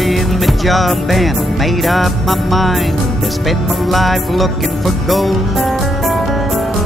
in my job and I made up my mind to spend my life looking for gold.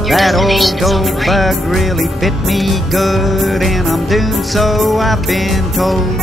Your That old gold the right. bug really bit me good, and I'm doomed, so I've been told.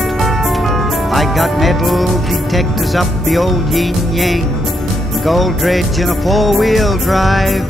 I got metal detectors up the old yin yang, gold dredge and a four wheel drive.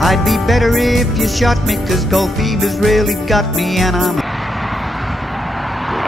I'd be better if you shot me, cause gold fever's really got me, and I'm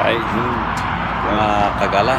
Ay, hmm. Mga kagala.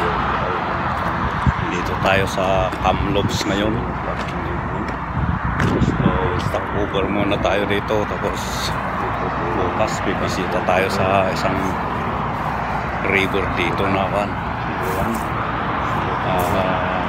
Dito tayo sa Kamloops ngayon. So, stop over muna tayo dito. Tapos, bukas bibisita tayo sa isang river dito na kan. Ah,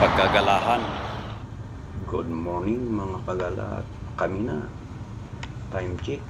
pagkagalahan. Good morning mga kagala. Kami na. Time check.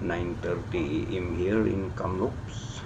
9.30 am here in Kamloops.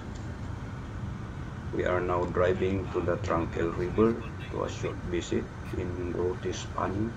We are now driving to the Tranquille River to a short visit in Rotis Pani.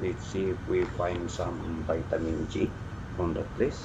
Let's see if we find some vitamin G on the place.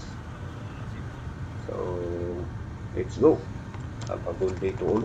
So, let's go. Have a good day to all.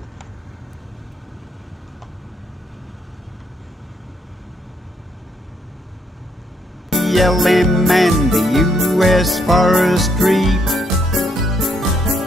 BLM and the U.S. Forestry.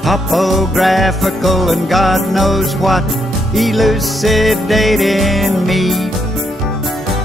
Topographical and God knows what elucidating me.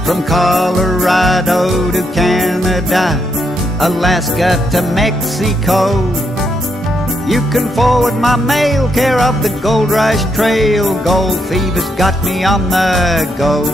From Colorado to Canada, Alaska to Mexico. You can forward my mail, care of the Gold Rush Trail. Gold fever's got me on the go.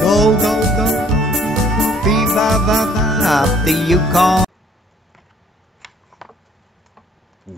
Go, go, go, fever, va, va, up the Yukon.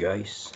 guys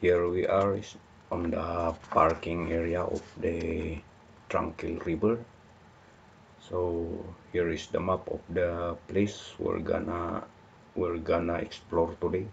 here we are on the parking area of the Tranquil River. So here is the map of the place we're gonna we're gonna explore today.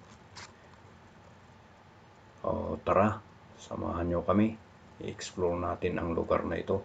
Oh, tara samahan nyo kami. I-explore natin ang lugar na ito.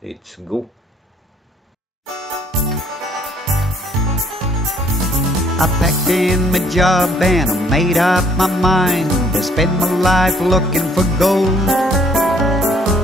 Let's go I packed in my job and I made up my mind to spend my life looking for gold.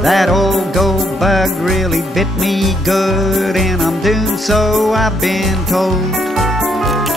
That old gold bug really bit me good, and I'm doomed, so I've been told.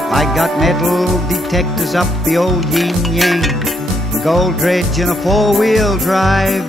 I got metal detectors up the old yin yang, gold dredge and a four wheel drive.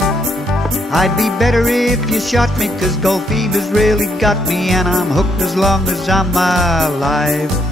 I'd be better if you shot me, cause gold fever's really got me, and I'm hooked as long as I'm alive.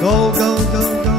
Go, go, go, go,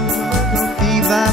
go, va.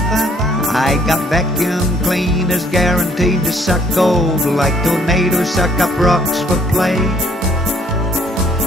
I got vacuum cleaners guaranteed to suck gold like tornadoes suck up rocks for play.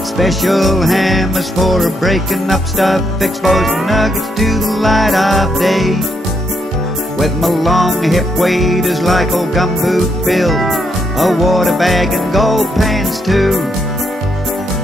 Special hammers for breaking up stuff, exposing nuggets to the light of day. With my long hip waders like old gumboot Bill, a water bag and gold pants too.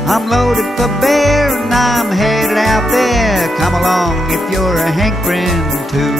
I'm loaded for bear and I'm headed out there. Come along if you're a hankering too.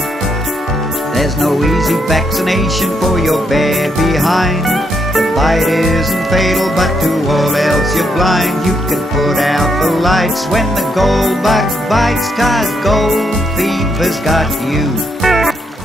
There's no easy vaccination for your bear behind. The bite isn't fatal, but to all else you're blind. You can put out the lights when the gold bug bites, cause gold fever's got you.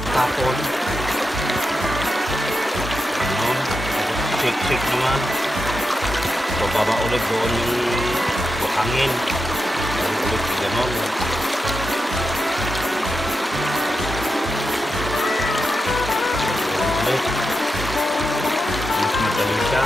Ano? Check-check naman. Bababa ulit doon yung buhangin. Doon ulit. Doon ulit. Mas madali siya.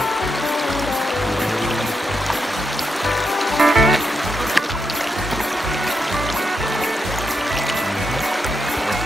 Hmm.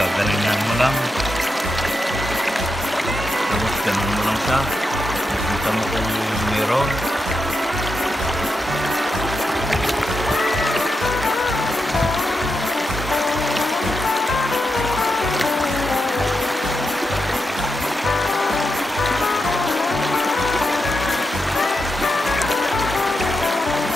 Gagalingan mo lang. Tapos ganun mo lang siya.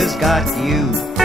Fever's got you.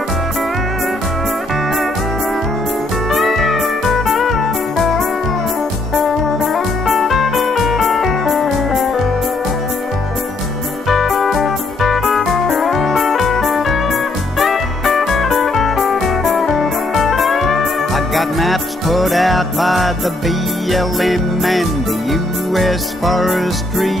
Put out by the BLM and the U.S. Forestry.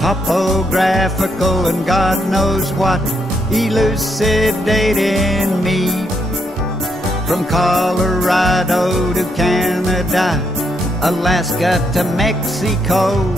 Topographical and God knows what elucidating me. From Colorado to Canada, Alaska to Mexico.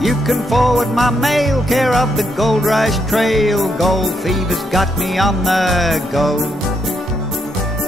You can forward my mail, care of the Gold Rush Trail. Gold fever's got me on the go.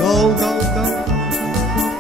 Go, go, go.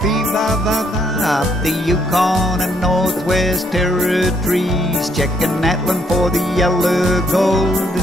Fever, ba, ba. Up the Yukon and Northwest Territories. Checking one for the yellow gold.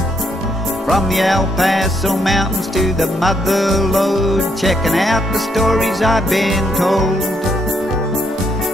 From the El Paso Mountains to the Mother Lode. Checking out the stories I've been told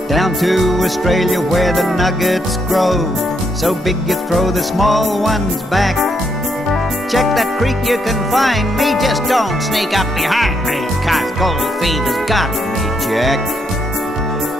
down to Australia where the nuggets grow. So big you throw the small ones back. Check that creek, you can find me. Just don't sneak up behind me, cause gold fever's got me, Jack.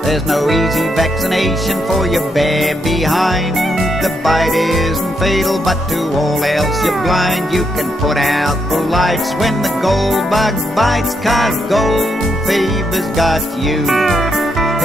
There's no easy vaccination for your bear behind. The bite isn't fatal, but to all else you're blind. You can put out the lights when the gold bug bites, cause gold fever's got you.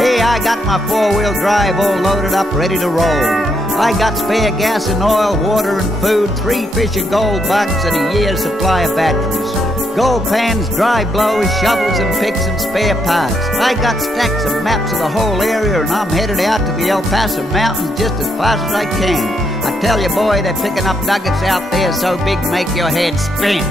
Hey, I got my four-wheel drive all loaded up, ready to roll. I got spare gas and oil, water and food, three fish and gold bugs, and a year's supply of batteries. Gold pans, dry blows, shovels and picks and spare parts. I got stacks of maps of the whole area, and I'm headed out to the El Paso Mountains just as fast as I can. I tell you, boy, they're picking up nuggets out there so big make your head spin.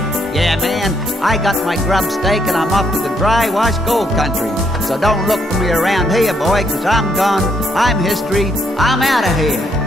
Yeah, man, I got my grub steak and I'm off to the dry wash gold country. So don't look for me around here, boy, cause I'm gone. I'm history. I'm out of here.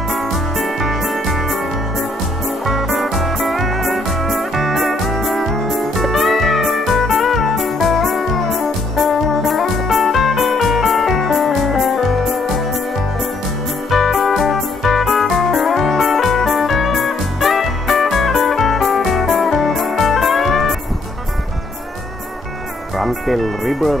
Trunkel River,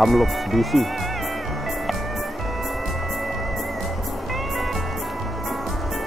Kamloops, BC.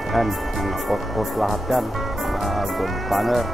Yan, mga pot-pot lahat yan. Mga good panner.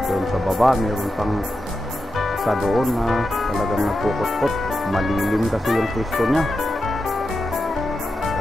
Doon sa baba, mayroon pang isa doon na talagang nagpukot-pot. Malilim kasi yung pwesto.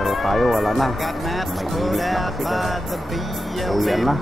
Pero tayo, wala na. May init na kasi kaya uwian na.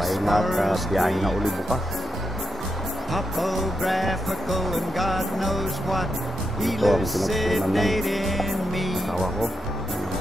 Pahinga at uh, biyahe na uli bukas. Topographical and God knows what elucidating me Tawa ko.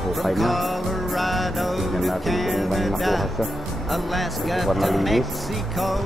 Hukay from na. Colorado Tignan to natin kung may nakuha Canada, siya. Alaska to? Mexico.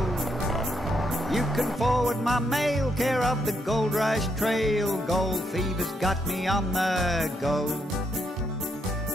You can forward my mail care of the Gold Rush Trail. Gold fever's got me on the go.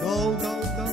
Go, go, go.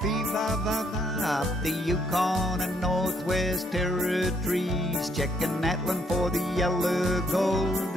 Fever, va, va. Up the Yukon and Northwest Territories. Checking one for the yellow gold.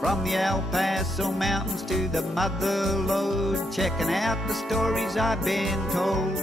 From the El Paso Mountains to the Mother Lode, checking out the stories I've been told.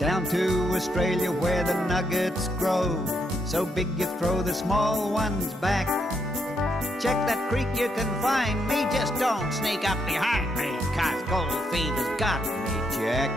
Down to Australia where the nuggets grow, so big you throw the small ones back. Check that creek, you can find me, just don't sneak up behind me, cause gold fever's got me, Jack.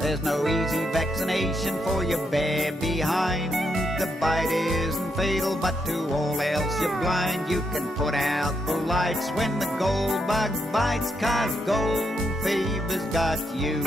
There's no easy vaccination for your bad behind. The bite isn't fatal, but to all else you're blind. You can put out the lights when the gold bug bites, cause gold fever's got you.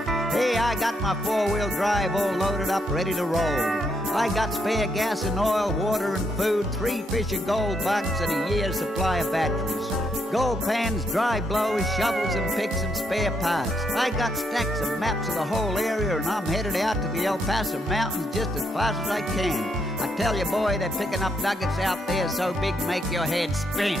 Hey, I got my four-wheel drive all loaded up, ready to roll. I got spare gas and oil, water and food, three fish gold bugs, and a year's supply of batteries. Gold pans, dry blows, shovels and picks and spare parts. I got stacks of maps of the whole area, and I'm headed out to the El Paso Mountains just as fast as I can. I tell you, boy, they're picking up nuggets out there so big make your head spin.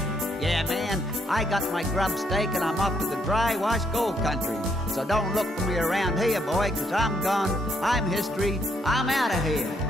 Yeah, man, I got my grub steak and I'm off to the dry wash gold country. So don't look for me around here, boy, cause I'm gone. I'm history. I'm out of here.